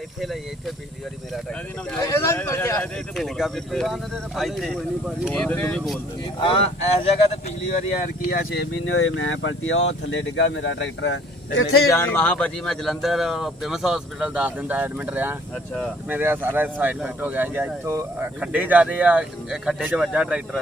ਇੱਥੇ ਲਈ ਇੱਥੇ ਪਿਛਲੀ ਵਾਰੀ ਮੇਰਾ ਟਰੈਕਟਰ ਇਹਦਾ ਵੀ ਪਲਟਿਆ ਇੱਥੇ ਡਿੱਗਾ ਵੀ ਇੱਥੇ ਇੱਥੇ। ਇਹ ਤੇ ਤੁਸੀਂ ਬੋਲਦੇ ਹਾਂ। ਇਸ ਜਗ੍ਹਾ ਤੇ ਪਿਛਲੀ ਵਾਰੀ ਯਾਰ ਕੀ ਆ 6 ਮਹੀਨੇ ਹੋਏ ਮੈਂ ਪਲਟੀ ਆ ਉਹ ਥੱਲੇ ਡਿੱਗਾ ਮੇਰਾ ਟਰੈਕਟਰ। ਤੇ ਮੇਰੀ ਜਾਨ ਮਹਾ ਬਚੀ ਮੈਂ ਜਲੰਧਰ ਫੇਮਸ ਹਸਪੀਟਲ 10 ਦਿਨ ਦਾ ਐਡਮਿਟ ਰਿਹਾ। ਅੱਛਾ। ਮੇਰੇ ਆ ਸਾਰਾ ਸਾਈਡ ਇਫੈਕਟ ਹੋ ਗਿਆ ਸੀ ਇੱਥੋਂ ਅ, ਖੱਡੇ ਜਾਦੇ ਆ ਇਹ ਖੱਡੇ 'ਚ ਵੱਜਾ ਟਰੈਕਟਰ।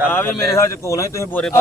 ਆ ਵੀ ਮੇਰੇ ਹਿਸਾਬ ਚ ਕੋਲਾਂ ਹੀ ਤੁਸੀਂ ਬੋਰੇ ਆ ਪਾ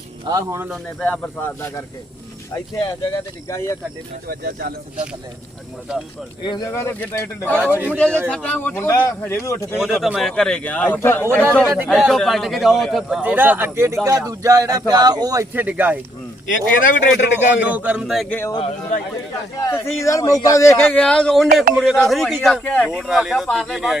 ਆ ਹੁਣ ਲੋਨੇ ਪਿਆ ਬਰਸਾਤ ਦਾ ਕਰਕੇ। ਇੱਥੇ ਇਸ ਜਗ੍ਹਾ ਤੇ ਡਿੱਗਾ ਸੀ ਆ ਖੱਡੇ ਵਿੱਚ ਵੱਜਾ ਚੱਲ ਸਿੱਧਾ ਥੱਲੇ। ਮੁੜਦਾ ਇਸ ਜਗ੍ਹਾ ਤੇ ਅੱਗੇ ਟਰੈਕਟਰ ਉਹ ਮੁੰਡੇ ਦੇ ਸੱਟਾਂ ਉਹ ਮੁੰਡਾ ਹਜੇ ਵੀ ਉੱਠ ਕੇ ਉਹਦੇ ਤਾਂ ਮੈਂ ਘਰੇ ਗਿਆ। ਉਹਦਾ ਜਿਹੜਾ ਡਿੱਗਾ ਇੱਥੋਂ ਪਲਟ ਕੇ ਜਾਓ ਉੱਥੇ ਜਿਹੜਾ ਅੱਗੇ ਡਿੱਗਾ ਦੂਜਾ ਜਿਹੜਾ ਪਿਆ ਉਹ ਇੱਥੇ ਡਿੱਗਾ ਸੀ। ਇੱਕ ਇਹਦਾ ਵੀ ਟਰੈਕਟਰ ਡਿੱਗਾ ਦੋ ਕਰਨ ਦਾ ਅੱਗੇ ਉਹ ਦੂਸਰਾ ਇੱਥੇ ਡਿੱਗਾ ਤਹਿਸੀਲਦਾਰ ਮੌਕਾ ਦੇਖ ਕੇ ਗਿਆ ਤੇ ਉਹਨੇ ਮੁੰਡੇ ਕਸ ਨਹੀਂ ਕੀਤਾ। ਦੋ ਟਰਾਲੀ ਤੋਂ ਤੀਜੀ ਨਹੀਂ ਆਈ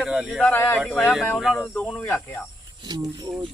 ਟਰਾਲੀ ਮੈਂ ਉਹਨਾਂ ਨੂੰ ਦੋ ਨੂੰ ਵੀ ਆਖਿਆ। ਉਹ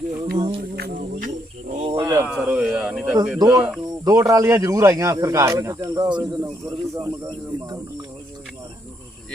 ਅਫਸਰ ਨਹੀਂ ਤਾਂ ਦੋ ਦੋ ਟਰਾਲੀਆਂ ਜ਼ਰੂਰ ਆਈਆਂ ਸਰਕਾਰ ਦੀਆਂ।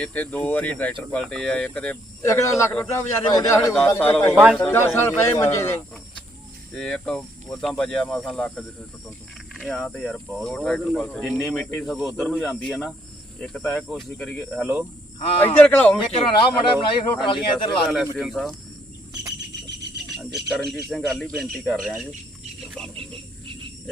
ਇੱਥੇ ਦੋ ਵਾਰੀ ਟਰੈਕਟਰ ਪਲਟੇ ਆ ਇੱਕ ਦੇ ਇੱਕ ਦਾ ਲੱਕ ਟੁੱਟਾ ਵਿਚਾਰੇ ਮੁੰਡੇ ਸਾਡੇ 10 ਸਾਲ ਹੋ ਗਏ। 10 ਸਾਲ ਪਏ ਮੰਜੇ ਦੇ ਤੇ ਇੱਕ ਉਦਾਂ ਬਜਿਆ ਮਾਸਾਂ ਲੱਖ ਦੇ ਟੁੱਟਣ ਤੋਂ। ਇਹ ਆ ਤੇ ਯਾਰ ਬਹੁਤ ਟਰੈਕਟਰ ਪਲਟੇ। ਜਿੰਨੀ ਮਿੱਟੀ ਸਗੋਂ ਉਧਰ ਨੂੰ ਜਾਂਦੀ ਹੈ ਨਾ ਇੱਕ ਤਾਂ ਇਹ ਕੋਸ਼ਿਸ਼ ਕਰੀਏ ਹੈਲੋ? ਹਾਂ ਇੱਧਰ ਘਲਾਓ ਇੱਕ ਰਾਹ ਮੜਾ ਬਣਾਈ ਫਿਰ ਟਰਾਲੀਆਂ ਇੱਧਰ ਲਾ ਲਈ ਦਿੱਤੀਆਂ ਸਾਹਿਬ। ਹਾਂਜੀ ਕਰਨਜੀਤ ਸਿੰਘ ਗੱਲ ਬੇਨਤੀ ਕਰ ਰਿਹਾ ਜੀ।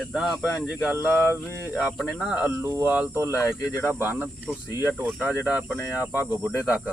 ਇਦਾਂ ਭੈਣ ਜੀ ਗੱਲ ਆ ਵੀ ਆਪਣੇ ਨਾ ਅੱਲੂਵਾਲ ਤੋਂ ਲੈ ਕੇ ਜਿਹੜਾ ਬੰਨ ਤੁਸੀਂ ਆ, ਟੋਟਾ ਜਿਹੜਾ ਆਪਣੇ ਆ ਭਾਗੋ ਬੁੱਢੇ ਤੱਕ,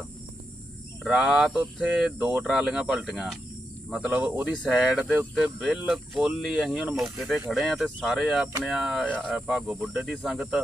ਰਾਤ ਉੱਥੇ ਦੋ ਟਰਾਲੀਆਂ ਪਲਟੀਆਂ। ਮਤਲਬ ਉਹਦੀ ਸਾਈਡ ਦੇ ਉੱਤੇ ਬਿਲਕੁਲ ਹੀ ਅਸੀਂ ਹੁਣ ਮੌਕੇ ਤੇ ਖੜੇ ਆ ਤੇ ਸਾਰੇ ਆਪਣੇ ਆ ਭਾਗੋ ਬੁੱਢੇ ਦੀ ਸੰਗਤ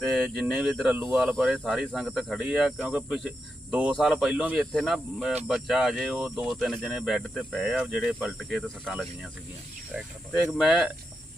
ਤੇ ਜਿੰਨੇ ਵੀ ਇਧਰ ਅੱਲੂਵਾਲ ਪਰੇ ਸਾਰੀ ਸੰਗਤ ਖੜੀ ਆ, ਕਿਉਂਕਿ ਪਿਛੇ 2 ਸਾਲ ਪਹਿਲਾਂ ਵੀ ਇੱਥੇ ਨਾ ਬੱਚਾ ਅਜੇ ਉਹ ਦੋ ਤਿੰਨ ਜਣੇ ਬੈੱਡ ਤੇ ਪਏ ਆ ਜਿਹੜੇ ਪਲਟ ਕੇ ਤੇ ਸੱਟਾਂ ਲੱਗੀਆਂ ਸੀਗੀਆਂ। ਤੇ ਮੈਂ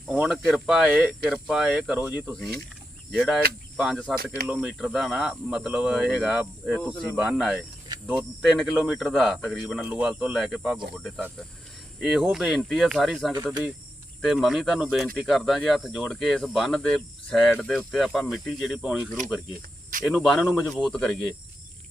ਹੁਣ ਕਿਰਪਾ ਏ ਕਿਰਪਾ ਏ ਕਰੋ ਜੀ ਤੁਸੀਂ ਜਿਹੜਾ 5-7 ਕਿਲੋਮੀਟਰ ਦਾ ਨਾ ਮਤਲਬ ਹੈਗਾ ਇਹ ਤੁਸੀਂ ਬੰਨ ਆਏ 2-3 ਕਿਲੋਮੀਟਰ ਦਾ ਤਕਰੀਬਨ ਅੱਲੂਵਾਲ ਤੋਂ ਲੈ ਕੇ ਭਾਗੋ ਬੁੱਢੇ ਤੱਕ। ਇਹੋ ਬੇਨਤੀ ਆ ਸਾਰੀ ਸੰਗਤ ਦੀ ਤੇ ਮੈਂ ਵੀ ਤੁਹਾਨੂੰ ਬੇਨਤੀ ਕਰਦਾ ਜੀ ਹੱਥ ਜੋੜ ਕੇ ਇਸ ਬੰਨ ਦੇ ਸਾਈਡ ਦੇ ਉੱਤੇ ਆਪਾਂ ਮਿੱਟੀ ਜਿਹੜੀ ਪਾਉਣੀ ਸ਼ੁਰੂ ਕਰੀਏ। ਇਹਨੂੰ ਬੰਨ ਨੂੰ ਮਜ਼ਬੂਤ ਕਰੀਏ।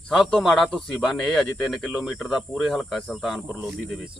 ਸਭ ਤੋਂ ਮਾੜਾ ਤੁਸੀਂ ਬੰਨ ਇਹ ਆ ਜੀ 3 ਕਿਲੋਮੀਟਰ ਦਾ ਪੂਰੇ ਹਲਕਾ ਸੁਲਤਾਨਪੁਰ ਲੋਧੀ ਦੇ ਵਿੱਚ।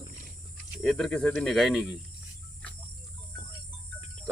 ਇੱਧਰ ਕਿਸੇ ਦੀ ਨਿਗਾਹ ਹੀ ਨਹੀਂ ਗਈ।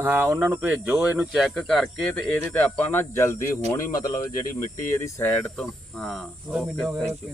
ਹਾਂ ਉਹਨਾਂ ਨੂੰ ਭੇਜੋ ਇਹਨੂੰ ਚੈੱਕ ਕਰਕੇ ਤੇ ਇਹਦੇ ਤੇ ਆਪਾਂ ਨਾ ਜਲਦੀ ਹੋਣੀ ਮਤਲਬ ਜਿਹੜੀ ਮਿੱਟੀ ਇਹਦੀ ਸਾਈਡ ਤੋਂ। ਹਾਂ ਓਕੇ ਥੈਂਕ ਯੂ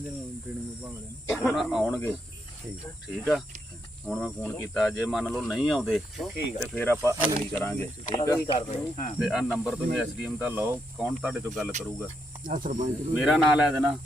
ਹੁਣ ਆਉਣਗੇ। ਠੀਕ ਆ? ਹੁਣ ਮੈਂ ਫੋਨ ਕੀਤਾ ਜੇ ਮੰਨ ਲਓ ਨਹੀਂ ਆਉਂਦੇ ਤੇ ਫਿਰ ਆਪਾਂ ਅਗਲੀ ਕਰਾਂਗੇ। ਠੀਕ ਆ? ਤੇ ਆ ਨੰਬਰ ਤੁਸੀਂ ਐਸਡੀਐਮ ਦਾ ਲਓ ਕੌਣ ਤੁਹਾਡੇ ਤੋਂ ਗੱਲ ਕਰੂਗਾ? ਮੇਰਾ ਨਾਮ ਲੈ ਦੇਣਾ।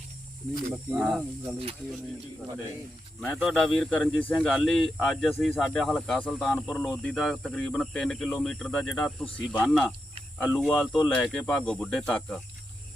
ਮੈਂ ਤੁਹਾਡਾ ਵੀਰ ਕਰਨਜੀਤ ਸਿੰਘ ਆਲੀ ਅੱਜ ਅਸੀਂ ਸਾਡੇ ਹਲਕਾ ਸੁਲਤਾਨਪੁਰ ਲੋਧੀ ਦਾ ਤਕਰੀਬਨ 3 ਕਿਲੋਮੀਟਰ ਦਾ ਜਿਹੜਾ ਤੁਸੀਂ ਬੰਨ ਆ ਅਲੂਵਾਲ ਤੋਂ ਲੈ ਕੇ ਭਾਗੋ ਬੁੱਢੇ ਤੱਕ।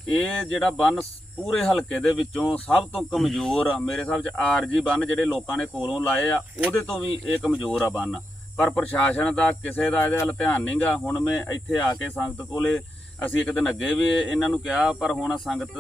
ਇਹ ਜਿਹੜਾ ਬੰਨ ਪੂਰੇ ਹਲਕੇ ਦੇ ਵਿੱਚੋਂ ਸਭ ਤੋਂ ਕਮਜ਼ੋਰ ਆ ਮੇਰੇ ਹਿਸਾਬ 'ਚ ਆਰਜੀ ਬੰਨ ਜਿਹੜੇ ਲੋਕਾਂ ਨੇ ਕੋਲੋਂ ਲਾਏ ਆ ਉਹਦੇ ਤੋਂ ਵੀ ਇਹ ਕਮਜ਼ੋਰ ਆ ਬੰਨ ਪਰ ਪ੍ਰਸ਼ਾਸਨ ਦਾ ਕਿਸੇ ਦਾ ਇਹਦੇ ਵੱਲ ਧਿਆਨ ਨਹੀਂਗਾ ਹੁਣ ਮੈਂ ਇੱਥੇ ਆ ਕੇ ਸੰਗਤ ਕੋਲੇ ਅਸੀਂ ਇੱਕ ਦਿਨ ਅੱਗੇ ਵੀ ਇਹਨਾਂ ਨੂੰ ਕਿਹਾ, ਪਰ ਹੁਣ ਸੰਗਤ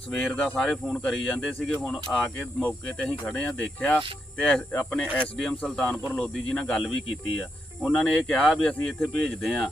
ਸਵੇਰ ਦਾ ਸਾਰੇ ਫੋਨ ਕਰੀ ਜਾਂਦੇ ਸੀਗੇ। ਹੁਣ ਆ ਕੇ ਮੌਕੇ ਤੇ ਅਸੀਂ ਖੜੇ ਆ ਦੇਖਿਆ ਤੇ ਐਸ- ਆਪਣੇ ਐਸਡੀਐਮ ਸੁਲਤਾਨਪੁਰ ਲੋਧੀ ਜੀ ਨਾਲ ਗੱਲ ਵੀ ਕੀਤੀ ਆ। ਉਹਨਾਂ ਨੇ ਇਹ ਕਿਹਾ ਵੀ ਅਸੀਂ ਇੱਥੇ ਭੇਜਦੇ ਆ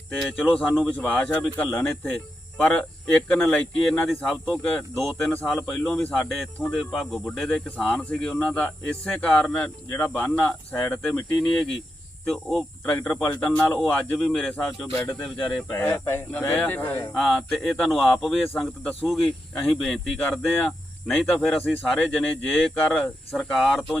ਤੇ ਚਲੋ ਸਾਨੂੰ ਵਿਸ਼ਵਾਸ ਆ ਵੀ ਘੱਲਣ ਇੱਥੇ, ਪਰ ਇੱਕ ਨਲਾਇਕੀ ਇਹਨਾਂ ਦੀ ਸਭ ਤੋਂ ਕਿ 2-3 ਸਾਲ ਪਹਿਲਾਂ ਵੀ ਸਾਡੇ ਇੱਥੋਂ ਦੇ ਭਾਗੋ ਬੁੱਢੇ ਦੇ ਕਿਸਾਨ ਸੀਗੇ। ਉਹਨਾਂ ਦਾ ਇਸੇ ਕਾਰਨ ਜਿਹੜਾ ਬੰਨ ਆ, ਸਾਈਡ ਤੇ ਮਿੱਟੀ ਨਹੀਂ ਹੈਗੀ। ਤੇ ਉਹ ਟਰੈਕਟਰ ਪਲਟਣ ਨਾਲ ਉਹ ਅੱਜ ਵੀ ਮੇਰੇ ਹਿਸਾਬ ਚੋਂ ਬੈੱਡ ਤੇ ਵਿਚਾਰੇ ਪਏ ਆ। ਪਏ ਆ। ਹਾਂ ਤੇ ਇਹ ਤੁਹਾਨੂੰ ਆਪ ਵੀ ਇਹ ਸੰਗਤ ਦੱਸੂਗੀ ਅਸੀਂ ਬੇਨਤੀ ਕਰਦੇ ਆ। ਨਹੀਂ ਤਾਂ ਫਿਰ ਅਸੀਂ ਸਾਰੇ ਜਣੇ ਜੇਕਰ ਸਰਕਾਰ ਤੋਂ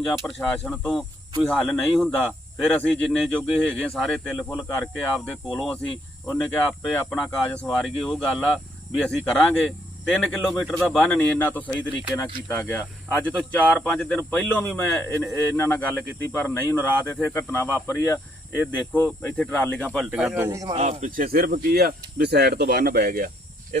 ਜਾਂ ਪ੍ਰਸ਼ਾਸਨ ਤੋਂ ਕੋਈ ਹੱਲ ਨਹੀਂ ਹੁੰਦਾ ਫਿਰ ਅਸੀਂ ਜਿੰਨੇ ਜੋਗੇ ਹੈਗੇ ਸਾਰੇ ਤਿਲ ਫੁੱਲ ਕਰਕੇ ਆਪਦੇ ਕੋਲੋਂ ਅਸੀਂ ਉਹਨੇ ਕਿਹਾ ਆਪੇ ਆਪਣਾ ਕਾਜ ਸਵਾਰੀਏ ਉਹ ਗੱਲ ਆ ਵੀ ਅਸੀਂ ਕਰਾਂਗੇ। 3 ਕਿਲੋਮੀਟਰ ਦਾ ਬੰਨ ਨਹੀਂ ਇਹਨਾਂ ਤੋਂ ਸਹੀ ਤਰੀਕੇ ਨਾਲ ਕੀਤਾ ਗਿਆ। ਅੱਜ ਤੋਂ 4-5 ਦਿਨ ਪਹਿਲਾਂ ਵੀ ਮੈਂ ਇਹਨਾਂ ਨਾਲ ਗੱਲ ਕੀਤੀ ਪਰ ਨਹੀਂ ਰਾਤ ਇੱਥੇ ਘਟਨਾ ਵਾਪਰੀ ਆ। ਇਹ ਦੇਖੋ ਇੱਥੇ ਟਰਾਲੀਆਂ ਪਲਟੀਆਂ ਦੋ। ਆ ਪਿੱਛੇ ਸਿਰਫ ਕੀ ਆ ਵੀ ਸਾਈਡ ਤੋਂ ਬੰਨ ਬਹਿ ਗਿਆ। ਇਹ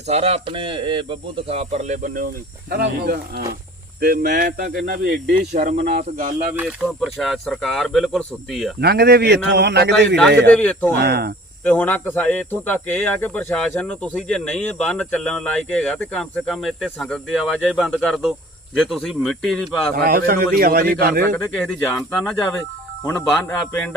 ਸਾਰਾ ਆਪਣੇ ਇਹ ਬੱਬੂ ਦਿਖਾ ਪਰਲੇ ਬੰਨਿਓ ਵੀ। ਠੀਕ ਆ? ਹਾਂ। ਤੇ ਮੈਂ ਤਾਂ ਕਹਿੰਦਾ ਵੀ ਐਡੀ ਸ਼ਰਮਨਾਕ ਗੱਲ ਆ ਵੀ ਇੱਥੋਂ ਪ੍ਰਸ਼ਾਸਨ ਸਰਕਾਰ ਬਿਲਕੁਲ ਸੁੱਤੀ ਆ। ਲੰਘਦੇ ਵੀ ਇੱਥੋਂ ਲੰਘਦੇ ਵੀ ਲੰਘਦੇ ਰਹੇ ਵੀ ਇੱਥੋਂ ਆ। ਹਾਂ। ਤੇ ਹੁਣ ਆ ਇੱਥੋਂ ਤੱਕ ਇਹ ਆ ਕਿ ਪ੍ਰਸ਼ਾਸਨ ਨੂੰ ਤੁਸੀਂ ਜੇ ਨਹੀਂ ਇਹ ਬੰਨ ਚੱਲਣ ਲਾਇਕ ਹੈਗਾ ਤੇ ਕਮ ਸੇ ਕਮ ਇੱਥੇ ਸੰਗਤ ਦੀ ਆਵਾਜਾਈ ਬੰਦ ਕਰ ਦਿਓ। ਜੇ ਤੁਸੀਂ ਮਿੱਟੀ ਨਹੀਂ ਪਾ ਸਕਦੇ ਸੰਗਤ ਦੀ ਆਵਾਜਾਈ ਕਰ ਸਕਦੇ ਕਿਸੇ ਦੀ ਜਾਨ ਤਾਂ ਨਾ ਜਾਵੇ। ਹੁਣ ਬੰਨ ਪਿੰਡ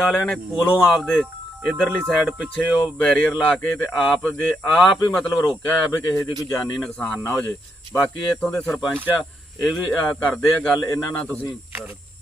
ਵਾਲਿਆਂ ਨੇ ਕੋਲੋਂ ਆਪਦੇ ਇਧਰਲੀ ਸਾਈਡ ਪਿੱਛੇ ਉਹ ਬੈਰੀਅਰ ਲਾ ਕੇ ਤੇ ਆਪ ਦੇ ਆਪ ਹੀ ਮਤਲਬ ਰੋਕਿਆ ਹੈ ਵੀ ਕਿਸੇ ਦੀ ਕੋਈ ਜਾਨੀ ਨੁਕਸਾਨ ਨਾ ਹੋ ਜੇ ਬਾਕੀ ਇੱਥੋਂ ਦੇ ਸਰਪੰਚ ਆ ਇਹ ਵੀ ਕਰਦੇ ਆ ਗੱਲ। ਇਹਨਾਂ ਨਾਲ ਤੁਸੀਂ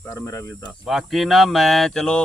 ਕਰ ਮੇਰਾ ਵੀਰ ਦੱਸ ਬਾਕੀ ਨਾ ਮੈਂ ਚਲੋ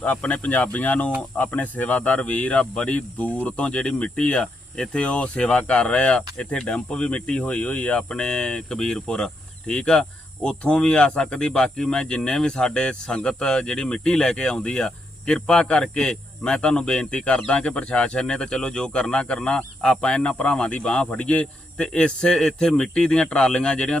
ਆਪਣੇ ਪੰਜਾਬੀਆਂ ਨੂੰ ਆਪਣੇ ਸੇਵਾਦਾਰ ਵੀਰ ਆ, ਬੜੀ ਦੂਰ ਤੋਂ ਜਿਹੜੀ ਮਿੱਟੀ ਆ, ਇੱਥੇ ਉਹ ਸੇਵਾ ਕਰ ਰਹੇ ਆ। ਇੱਥੇ ਡੰਪ ਵੀ ਮਿੱਟੀ ਹੋਈ ਹੋਈ ਆ ਆਪਣੇ ਕਬੀਰਪੁਰ, ਠੀਕ ਆ? ਉੱਥੋਂ ਵੀ ਆ ਸਕਦੀ, ਬਾਕੀ ਮੈਂ ਜਿੰਨੇ ਵੀ ਸਾਡੇ ਸੰਗਤ ਜਿਹੜੀ ਮਿੱਟੀ ਲੈ ਕੇ ਆਉਂਦੀ ਆ, ਕਿਰਪਾ ਕਰਕੇ ਮੈਂ ਤੁਹਾਨੂੰ ਬੇਨਤੀ ਕਰਦਾ ਕਿ ਪ੍ਰਸ਼ਾਸਨ ਨੇ ਤਾਂ ਚਲੋ ਜੋ ਕਰਨਾ ਕਰਨਾ, ਆਪਾਂ ਇਹਨਾਂ ਭਰਾਵਾਂ ਦੀ ਬਾਹ ਫੜੀਏ ਤੇ ਇਸੇ ਇੱਥੇ ਮਿੱਟੀ ਦੀਆਂ ਟਰਾਲੀਆਂ ਜਿਹੜੀਆਂ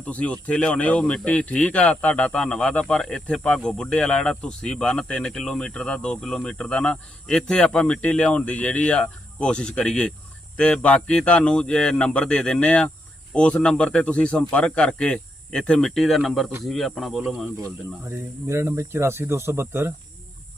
ਤੁਸੀਂ ਉੱਥੇ ਲਿਆਉਣੇ, ਉਹ ਮਿੱਟੀ ਠੀਕ ਆ, ਤੁਹਾਡਾ ਧੰਨਵਾਦ ਆ, ਪਰ ਇੱਥੇ ਭਾਗੋ ਬੁੱਢੇ ਵਾਲਾ ਜਿਹੜਾ ਤੁਸੀਂ ਬੰਨ 3 ਕਿਲੋਮੀਟਰ ਦਾ 2 ਕਿਲੋਮੀਟਰ ਦਾ ਨਾ, ਇੱਥੇ ਆਪਾਂ ਮਿੱਟੀ ਲਿਆਉਣ ਦੀ ਜਿਹੜੀ ਆ ਕੋਸ਼ਿਸ਼ ਕਰੀਏ। ਤੇ ਬਾਕੀ ਤੁਹਾਨੂੰ ਜੇ ਨੰਬਰ ਦੇ ਦਿੰਨੇ ਆ, ਉਸ ਨੰਬਰ ਤੇ ਤੁਸੀਂ ਸੰਪਰਕ ਕਰਕੇ ਇੱਥੇ ਮਿੱਟੀ ਦਾ ਨੰਬਰ ਤੁਸੀਂ ਵੀ ਆਪਣਾ ਬੋਲੋ, ਮੈਂ ਵੀ ਬੋਲ ਦਿੰਨਾ। ਹਾਂਜੀ, ਮੇਰਾ ਨੰਬਰ 84272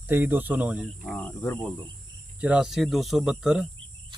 23209 ਜੀ। ਹਾਂ ਫਿਰ ਬੋਲ ਦਿਓ 84272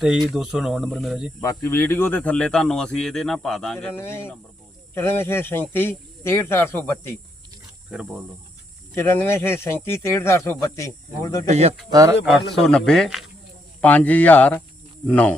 23209 ਨੰਬਰ ਮੇਰਾ ਜੀ। ਬਾਕੀ ਵੀਡੀਓ ਦੇ ਥੱਲੇ ਤੁਹਾਨੂੰ ਅਸੀਂ ਇਹਦੇ ਨਾਲ ਪਾ ਦਾਂਗੇ ਤੁਸੀਂ ਨੰਬਰ ਬੋਲ ਦਿਓ। 9437 63432 ਫਿਰ ਬੋਲ ਦਿਓ 9437 63432 ਬੋਲ ਦੋ 75 890 5009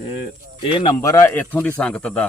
ਇਹ ਇਹ ਨੰਬਰ ਆ ਇੱਥੋਂ ਦੀ ਸੰਗਤ ਦਾ।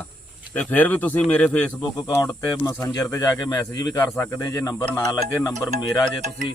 ਤੇ ਫਿਰ ਵੀ ਤੁਸੀਂ ਮੇਰੇ ਫੇਸਬੁੱਕ ਅਕਾਊਂਟ ਤੇ ਮੈਸੇਂਜਰ ਤੇ ਜਾ ਕੇ ਮੈਸੇਜ ਵੀ ਕਰ ਸਕਦੇ ਜੇ ਨੰਬਰ ਨਾ ਲੱਗੇ ਨੰਬਰ ਮੇਰਾ ਜੇ ਤੁਸੀਂ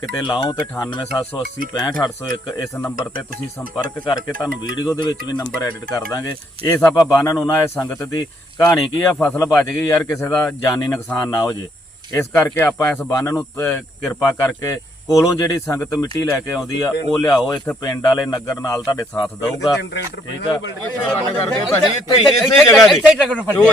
ਕਿਤੇ ਲਾਓ ਤੇ 98780 65801 ਇਸ ਨੰਬਰ ਤੇ ਤੁਸੀਂ ਸੰਪਰਕ ਕਰਕੇ ਤੁਹਾਨੂੰ ਵੀਡੀਓ ਦੇ ਵਿੱਚ ਵੀ ਨੰਬਰ ਐਡਿਟ ਕਰ ਦਾਂਗੇ। ਇਸ ਆਪਾਂ ਬਾਨਣ ਉਹਨਾਂ ਇਹ ਸੰਗਤ ਦੀ ਕਹਾਣੀ ਕੀ ਆ, ਫਸਲ ਬਚ ਗਈ ਯਾਰ, ਕਿਸੇ ਦਾ ਜਾਨੀ ਨੁਕਸਾਨ ਨਾ ਹੋ ਜੇ। ਇਸ ਕਰਕੇ ਆਪਾਂ ਇਸ ਬੰਨ ਨੂੰ ਕਿਰਪਾ ਕਰਕੇ ਕੋਲੋਂ ਜਿਹੜੀ ਸੰਗਤ ਮਿੱਟੀ ਲੈ ਕੇ ਆਉਂਦੀ ਆ ਉਹ ਲਿਆਓ ਇੱਥੇ ਪਿੰਡ ਵਾਲੇ ਨਗਰ ਨਾਲ ਤੁਹਾਡੇ ਸਾਥ ਦਊਗਾ। ਠੀਕ ਆ? ਭਾਜੀ ਇੱਥੇ ਹੀ ਇਸੇ ਜਗ੍ਹਾ ਤੇ ਉਹ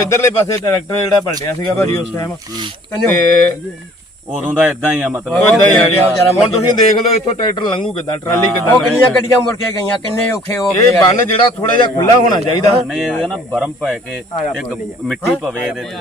ਇਧਰਲੇ ਪਾਸੇ ਟਰੈਕਟਰ ਜਿਹੜਾ ਪਲਟਿਆ ਸੀਗਾ ਭਾਜੀ ਉਸ ਟਾਈਮ ਤੇ ਉਦੋਂ ਦਾ ਇਦਾਂ ਹੀ ਆ ਉਹ ਮਤਲਬ ਇਦਾਂ ਹੀ ਆ ਗਿਆ ਹੁਣ ਤੁਸੀਂ ਦੇਖ ਲਓ ਇੱਥੋਂ ਟਰੈਕਟਰ ਲੰਘੂ ਕਿਦਾਂ ਟਰਾਲੀ ਕਿਦਾਂ ਉਹ ਕਿੰਨੀਆਂ ਗੱਡੀਆਂ ਮੁੜ ਕੇ ਗਈਆਂ ਕਿੰਨੇ ਔਖੇ ਹੋ ਗਏ ਇਹ ਬੰਨ ਜਿਹੜਾ ਥੋੜਾ ਜਿਹਾ ਖੁੱਲਾ ਹੋਣਾ ਚਾਹੀਦਾ। ਨਹੀਂ ਇਹ ਨਾ ਬਰਮ ਪੈ ਕੇ ਇੱਕ ਮਿੱਟੀ ਪਵੇ ਇਹਦੇ ਤੇ।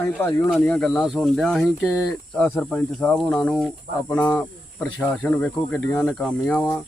ਅਸੀਂ ਭਾਜੀ ਹੁਣਾਂ ਦੀਆਂ ਗੱਲਾਂ ਸੁਣਦਿਆਂ ਅਸੀਂ ਕਿ ਆ ਸਰਪੰਚ ਸਾਹਿਬ ਹੁਣਾਂ ਨੂੰ ਆਪਣਾ ਪ੍ਰਸ਼ਾਸਨ ਵੇਖੋ ਕਿੱਡੀਆਂ ਨਕਾਮੀਆਂ ਵਾ।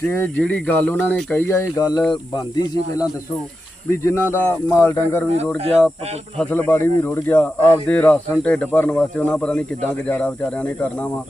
ਜੇ ਜਿਹੜੀ ਗੱਲ ਉਹਨਾਂ ਨੇ ਕਹੀ ਆ ਇਹ ਗੱਲ ਬੰਦੀ ਸੀ ਪਹਿਲਾਂ ਦੱਸੋ। ਵੀ ਜਿਨ੍ਹਾਂ ਦਾ ਮਾਲ ਡੰਗਰ ਵੀ ਰੁੜ ਗਿਆ, ਪ- ਫਸਲ ਬਾੜੀ ਵੀ ਰੁੜ ਗਿਆ, ਆਪਦੇ ਰਾਸ਼ਨ ਢਿੱਡ ਭਰਨ ਵਾਸਤੇ ਉਹਨਾਂ ਪਤਾ ਨਹੀਂ ਕਿੱਦਾਂ ਗੁਜ਼ਾਰਾ ਵਿਚਾਰਿਆਂ ਨੇ ਕਰਨਾ ਵਾ।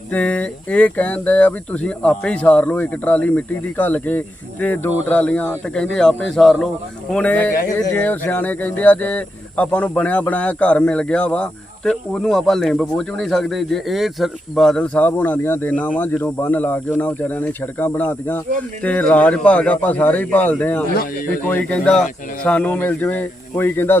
ਤੇ ਇਹ ਕਹਿੰਦੇ ਆ ਵੀ ਤੁਸੀਂ ਆਪੇ ਹੀ ਸਾਰ ਲਓ, ਇੱਕ ਟਰਾਲੀ ਮਿੱਟੀ ਦੀ ਘੱਲ ਕੇ ਤੇ ਦੋ ਟਰਾਲੀਆਂ ਤੇ ਕਹਿੰਦੇ ਆਪੇ ਸਾਰ ਲਓ। ਹੁਣ ਇਹ ਇਹ ਜੇ ਸਿਆਣੇ ਕਹਿੰਦੇ ਆ, ਜੇ ਆਪਾਂ ਨੂੰ ਬਣਿਆ ਬਣਾਇਆ ਘਰ ਮਿਲ ਗਿਆ ਵਾ ਤੇ ਉਹਨੂੰ ਆਪਾਂ ਲਿੰਬ ਬੋਝ ਵੀ ਨਹੀਂ ਸਕਦੇ। ਜੇ ਇਹ ਸਰ- ਬਾਦਲ ਸਾਹਿਬ ਹੋਣਾ ਦੀਆਂ ਦੇਣਾ ਵਾ, ਜਦੋਂ ਬੰਨ ਲਾ ਕੇ ਉਹਨਾਂ ਵਿਚਾਰਿਆਂ ਨੇ ਸੜਕਾਂ ਬਣਾਤੀਆਂ ਤੇ ਰਾਜ ਭਾਗ ਆਪਾਂ ਸਾਰੇ ਹੀ ਭਾਲਦੇ ਆ ਵੀ ਕੋਈ ਕਹਿੰਦਾ ਸਾਨੂੰ ਮਿਲ ਜਵੇ, ਕੋਈ ਕਹਿੰਦਾ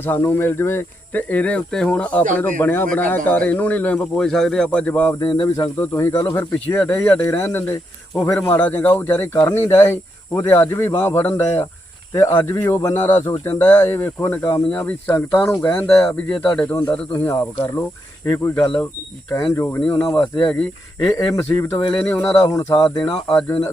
ਸਾਨੂੰ ਮਿਲ ਜਵੇ ਤੇ ਇਹਦੇ ਉੱਤੇ ਹੁਣ ਆਪਣੇ ਤੋਂ ਬਣਿਆ ਬਣਾਇਆ ਕਰ ਇਹਨੂੰ ਨਹੀਂ ਲਿੰਬ ਪੋਜ ਸਕਦੇ, ਆਪਾਂ ਜਵਾਬ ਦੇਣ ਦੇ ਵੀ ਸੰਗਤੋ ਤੁਸੀਂ ਕਰ ਲਓ ਫਿਰ ਪਿੱਛੇ ਹਟੇ ਹੀ ਹਟੇ ਰਹਿਣ ਦਿੰਦੇ। ਉਹ ਫਿਰ ਮਾੜਾ ਚੰਗਾ ਉਹ ਵਿਚਾਰੇ ਕਰ ਨਹੀਂ ਡਏ ਉਹ ਤੇ ਅੱਜ ਵੀ ਬਾਹ ਫੜਨ ਦਾ ਆ। ਤੇ ਅੱਜ ਵੀ ਉਹ ਬੰਨਾ ਦਾ ਸੋਚਣ ਦਾ ਆ, ਇਹ ਵੇਖੋ ਨਕਾਮੀਆਂ ਵੀ ਸੰਗਤਾਂ ਨੂੰ ਕਹਿੰਦਾ ਆ ਵੀ ਜੇ ਤੁਹਾਡੇ ਤੋਂ ਹੁੰਦਾ ਤਾਂ ਤੁਸੀਂ ਆਪ ਕਰ ਲਓ। ਇਹ ਕੋਈ ਗੱਲ ਕਹਿਣ ਯੋਗ ਨਹੀਂ ਉਹਨਾਂ ਵਾਸਤੇ ਹੈਗੀ। ਇਹ ਇਹ ਮੁਸੀਬਤ ਵੇਲੇ ਨਹੀਂ ਉਹਨਾਂ ਦਾ ਹੁਣ ਸਾਥ ਦੇਣਾ। ਅੱਜ ਇਹਨਾਂ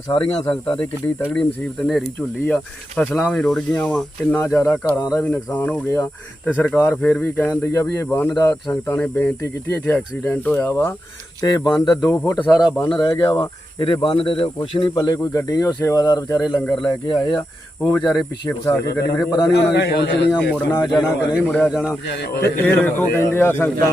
ਸਾਰੀਆਂ ਸੰਗਤਾਂ ਤੇ ਕਿੱਡੀ ਤਗੜੀ ਮੁਸੀਬਤ ਨੇਰੀ ਝੁੱਲੀ ਆ। ਫਸਲਾਂ ਵੀ ਰੁੜ ਗਈਆਂ ਵਾ। ਕਿੰਨਾ ਜ਼ਿਆਦਾ ਘਰਾਂ ਦਾ ਵੀ ਨੁਕਸਾਨ ਹੋ ਗਿਆ। ਤੇ ਸਰਕਾਰ ਫੇਰ ਵੀ ਕਹਿੰਦੀ ਆ ਵੀ ਇਹ ਬੰਨ ਦਾ ਸੰਗਤਾਂ ਨੇ ਬੇਨਤੀ ਕੀਤੀ, ਇੱਥੇ ਐਕਸੀਡੈਂਟ ਹੋਇਆ ਵਾ। ਤੇ ਬੰਦ 2 ਫੁੱਟ ਸਾਰਾ ਬੰਨ ਰਹਿ ਗਿਆ ਵਾ। ਇਹਦੇ ਬੰਨ ਦੇ ਤੇ ਕੁਛ ਨਹੀਂ ਪੱਲੇ ਕੋਈ ਗੱਡੀ ਨਹੀਂ, ਉਹ ਸੇਵਾਦਾਰ ਵਿਚਾਰੇ ਲੰਗਰ ਲੈ ਕੇ ਆਏ ਆ। ਉਹ ਵਿਚਾਰੇ ਪਿੱਛੇ ਫਸਾ ਕੇ ਗੱਡੀ ਵੀਰੇ ਪਤਾ ਨਹੀਂ ਉਹਨਾਂ ਦੀ ਪਹੁੰਚਣੀ ਆ ਮੁੜਨਾ ਜਾਣਾ ਕਿ ਨਹੀਂ ਮੁੜਿਆ ਜਾਣਾ। ਤੇ ਇਹ ਵੇਖੋ ਕਹਿੰਦੇ ਆ, ਸੰਗਤਾਂ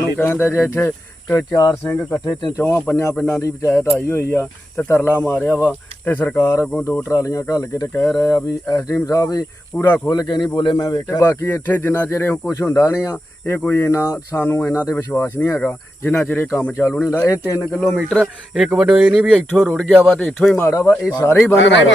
ਨੂੰ ਕਹਿੰਦੇ ਜੇ ਇੱਥੇ ਕਿ ਚਾਰ ਸਿੰਘ ਇਕੱਠੇ ਤੇ ਚੌਹਾਂ ਪੰਜਾਂ ਪਿੰਡਾਂ ਦੀ ਪੰਚਾਇਤ ਆਈ ਹੋਈ ਆ ਤੇ ਤਰਲਾ ਮਾਰਿਆ ਵਾ ਤੇ ਸਰਕਾਰ ਅੱਗੋਂ ਦੋ ਟਰਾਲੀਆਂ ਘੱਲ ਕੇ ਤੇ ਕਹਿ ਰਹੇ ਆ ਵੀ ਐਸਡੀਐਮ ਸਾਹਿਬ ਵੀ ਪੂਰਾ ਖੁੱਲ ਕੇ ਨਹੀਂ ਬੋਲੇ ਮੈਂ ਵੇਖਿਆ। ਬਾਕੀ ਇੱਥੇ ਜਿੰਨਾ ਚਿਰ ਇਹ ਕੁਝ ਹੁੰਦਾ ਨਹੀਂ ਆ ਇਹ ਕੋਈ ਇਹਨਾਂ ਸਾਨੂੰ ਇਹਨਾਂ ਤੇ ਵਿਸ਼ਵਾਸ ਨਹੀਂ ਹੈਗਾ ਜਿੰਨਾ ਚਿਰ ਇਹ ਕੰਮ ਚਾਲੂ ਨਹੀਂ ਹੁੰਦਾ। ਇਹ 3 ਕਿਲੋਮੀਟਰ ਇੱਕ ਵੱਡੋ ਇਹ ਨਹੀਂ ਵੀ ਇੱਥੋਂ ਰੁੜ ਗਿਆ ਵਾ ਤੇ ਇੱਥੋਂ ਹੀ ਮਾੜਾ ਵਾ ਇਹ ਸਾਰੇ ਹੀ ਬੰਨ ਮਾੜਾ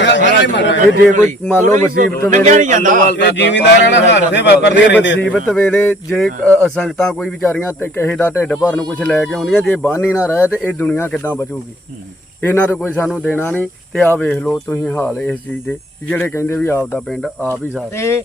ਇਹ ਜੇ ਕੋਈ ਮੰਨ ਲਓ ਮੁਸੀਬਤ ਵੇਲੇ ਜ਼ਿਮੀਂਦਾਰਾਂ ਨਾਲ ਹਾਦਸੇ ਵਾਪਰਦੇ ਰਹਿੰਦੇ ਮੁਸੀਬਤ ਵੇਲੇ ਜੇ ਅ, ਸੰਗਤਾਂ ਕੋਈ ਵਿਚਾਰੀਆਂ ਤੇ ਕਿਸੇ ਦਾ ਢਿੱਡ ਭਰਨ ਨੂੰ ਕੁਝ ਲੈ ਕੇ ਆਉਂਦੀਆਂ ਜੇ ਬੰਨ ਹੀ ਨਾ ਰਹੇ ਤੇ ਇਹ ਦੁਨੀਆ ਕਿੱਦਾਂ ਬਚੂਗੀ? ਇਹਨਾਂ ਤੋਂ ਕੋਈ ਸਾਨੂੰ ਦੇਣਾ ਨਹੀਂ ਤੇ ਆਹ ਵੇਖ ਲਓ ਤੁਸੀਂ ਹਾਲ ਇਸ ਚੀਜ਼ ਦੇ, ਜਿਹੜੇ ਕਹਿੰਦੇ ਵੀ ਆਪ ਦਾ ਪਿੰਡ ਆਪ ਹੀ ਸਾਰ। ਤੇ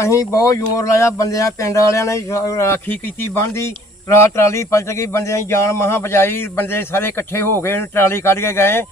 ਅਸੀਂ ਬਹੁਤ ਜ਼ੋਰ ਲਾਇਆ, ਬੰਦਿਆਂ ਪਿੰਡ ਵਾਲਿਆਂ ਨੇ ਰਾਖੀ ਕੀਤੀ ਬੰਦੀ ਰਾਤ ਟਰਾਲੀ ਪਲਟ ਗਈ, ਬੰਦਿਆਂ ਦੀ ਜਾਨ ਮਹਾ ਬਚਾਈ, ਬੰਦੇ ਸਾਰੇ ਇਕੱਠੇ ਹੋ ਗਏ, ਟਰਾਲੀ ਕੱਢ ਕੇ ਗਏ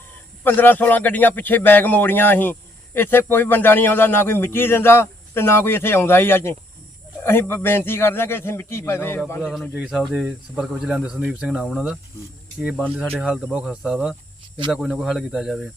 15 16 ਗੱਡੀਆਂ ਪਿੱਛੇ ਬੈਗ ਮੋੜੀਆਂ ਅਸੀਂ। ਇੱਥੇ ਕੋਈ ਬੰਦਾ ਨਹੀਂ ਆਉਂਦਾ, ਨਾ ਕੋਈ ਮਿੱਟੀ ਦਿੰਦਾ ਤੇ ਨਾ ਕੋਈ ਇੱਥੇ ਆਉਂਦਾ ਹੀ ਅੱਜ। ਅਸੀਂ ਬ- ਬੇਨਤੀ ਕਰਦੇ ਹਾਂ ਕਿ ਇੱਥੇ ਮਿੱਟੀ ਪਵੇ ਪੂਰਾ ਸਾਨੂੰ ਜੈ ਸਾਹਿਬ ਦੇ ਸੰਪਰਕ ਵਿੱਚ ਲਿਆਂਦੇ ਸੰਦੀਪ ਸਿੰਘ ਨਾਮ ਉਹਨਾਂ ਦਾ ਕਿ ਇਹ ਬੰਦ ਸਾਡੇ ਹਾਲਤ ਬਹੁਤ ਖਸਤਾ ਵਾ ਇਹਦਾ ਕੋਈ ਨਾ ਕੋਈ ਹੱਲ ਕੀਤਾ ਜਾਵੇ।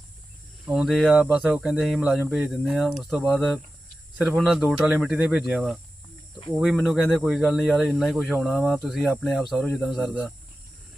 ਆਉਂਦੇ ਆ ਬਸ ਉਹ ਕਹਿੰਦੇ ਅਸੀਂ ਮੁਲਾਜ਼ਮ ਭੇਜ ਦਿੰਦੇ ਆ ਉਸ ਤੋਂ ਬਾਅਦ ਸਿਰਫ ਉਹਨਾਂ ਦੋ ਟਰਾਲੇ ਮਿੱਟੀ ਦੇ ਭੇਜਿਆ ਵਾ। ਤੇ ਉਹ ਵੀ ਮੈਨੂੰ ਕਹਿੰਦੇ ਕੋਈ ਗੱਲ ਨਹੀਂ ਯਾਰ ਇੰਨਾ ਹੀ ਕੁਝ ਆਉਣਾ ਵਾ ਤੁਸੀਂ ਆਪਣੇ ਆਪ ਸਾਰੋ ਜਿੱਦਾਂ ਵੀ ਸਰਦਾ।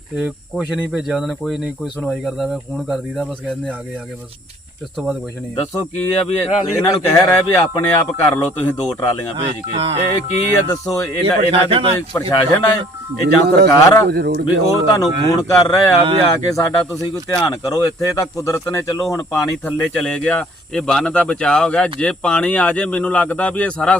ਤੇ ਕੁਝ ਨਹੀਂ ਭੇਜਿਆ ਉਹਨਾਂ ਨੇ ਕੋਈ ਨਹੀਂ ਕੋਈ ਸੁਣਵਾਈ ਕਰਦਾ ਵਾ ਫੋਨ ਕਰ ਦੀਦਾ ਬਸ ਕਹਿੰਦੇ ਆ ਗਏ ਆ ਗਏ ਬਸ। ਇਸ ਤੋਂ ਬਾਅਦ ਕੁਝ ਨਹੀਂ ਦੱਸੋ ਕੀ ਆ ਵੀ ਇਹ- ਇਹਨਾਂ ਨੂੰ ਕਹਿ ਰਿਹਾ ਵੀ ਆਪਣੇ ਆਪ ਕਰ ਲਓ ਤੁਸੀਂ ਦੋ ਟਰਾਲੀਆਂ ਭੇਜ ਕੇ। ਇਹ ਕੀ ਆ ਦੱਸੋ ਇਹਨਾਂ ਦੀ ਕੋਈ ਪ੍ਰਸ਼ਾਸਨ ਹੈ ਇਹ ਜਾਂ ਸਰਕਾਰ ਆ? ਵੀ ਉਹ ਤੁਹਾਨੂੰ ਫੋਨ ਕਰ ਰਹੇ ਆ ਵੀ ਆ ਕੇ ਸਾਡਾ ਤੁਸੀਂ ਕੋਈ ਧਿਆਨ ਕਰੋ। ਇੱਥੇ ਤਾਂ ਕੁਦਰਤ ਨੇ ਚਲੋ ਹੁਣ ਪਾਣੀ ਥੱਲੇ ਚਲੇ ਗਿਆ। ਇਹ ਬੰਨ ਦਾ ਬਚਾਅ ਹੋ ਗਿਆ। ਜੇ ਪਾਣੀ ਆ ਜੇ ਮੈਨੂੰ ਲੱਗਦਾ ਵੀ ਇਹ ਸਾਰਾ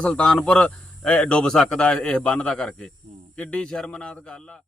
ਸੁਲਤਾਨਪੁਰ ਅਹ, ਡੁੱਬ ਸਕਦਾ ਇਹ ਬੰਨ ਦਾ ਕਰਕੇ। ਕਿੱਡੀ ਸ਼ਰਮਨਾਕ ਗੱਲ ਆ।